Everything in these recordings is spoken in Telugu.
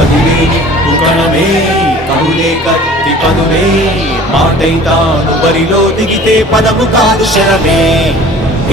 కదిలేని తుకణమే కనులే కత్తి పనులే మాటై తాను బరిలో దిగితే పదము కాదు శరమే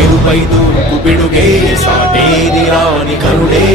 ఎరుపై దూకు బిడుగే సాటేది రాని కరుడే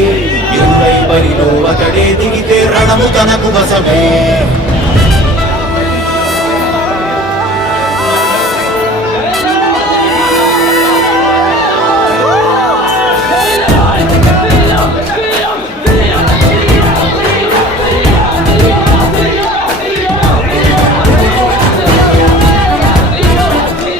ఎరుపై బరిలో అతడే దిగితే రణము తనకు వసమే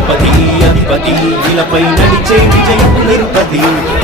అధిపతి అధిపతి ఇలపై నడిచే విజయం నిరుపతి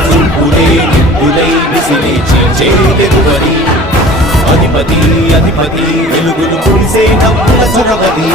చూపులే నిప్పులై విసిరే చేదెరువరి అధిపతి అధిపతి వెలుగులు కురిసే నవ్వుల చొరవది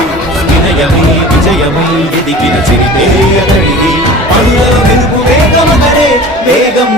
వినయమే విజయమే ఎదిగిన చిరితే అతడిది. పనులలో వెలుగు వేగమగరే వేగం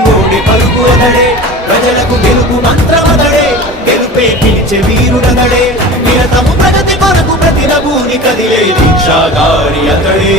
నభూని కదిలే దీక్షాగారి అతడే.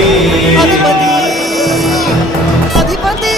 అధిపతి అధిపతి.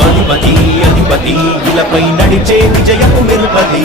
అధిపతి అధిపతి ఇలపై నడిచే విజయము మెరుపది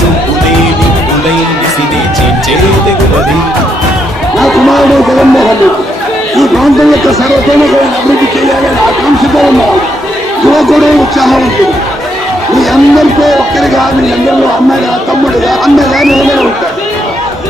చూపులే నిప్పులై నిసిదే చేంచే తెగువది. నా కుమారుడు జగన్మోహన్ ఈ ప్రాంతం యొక్క సర్వతోముఖమైన అభివృద్ధి చేయాలని ఆకాంక్షతో ఉన్నాడు యువకుడు ఉత్సాహవంతుడు. మీ అందరితో ఒక్కరిగా మీ అందరిలో అన్నగా తమ్ముడుగా అన్నగా నిలబడి ఉంటాడు.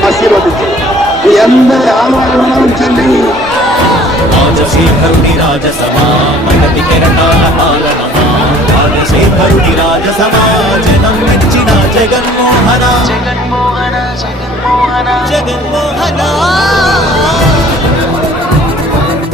ఆశీర్వదించండి. మీ అందరి ఆహ్వానం ఉంచండి రాజశేఖరుడి రాజసమా ప్రగతి పాలనమా రాజశేఖరుడి రాజసమా జనం మెచ్చిన జగన్మోహన. జగన్మోహన జగన్మోహన. జగన్మోహన.